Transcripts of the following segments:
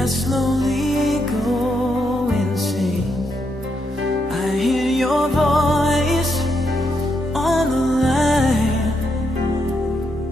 I slowly go insane. I hear your voice on the line,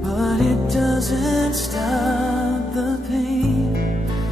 but it doesn't stop the pain.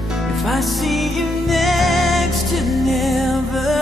If I see you next to never,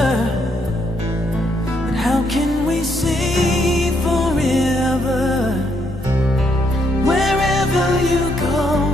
then how can we say forever? Wherever you go,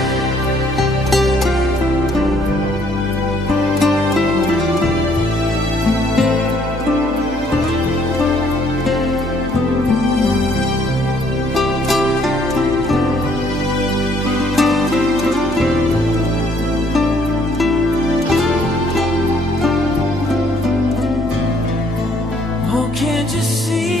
can't you see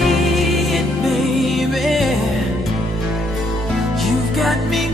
it, baby? You've got me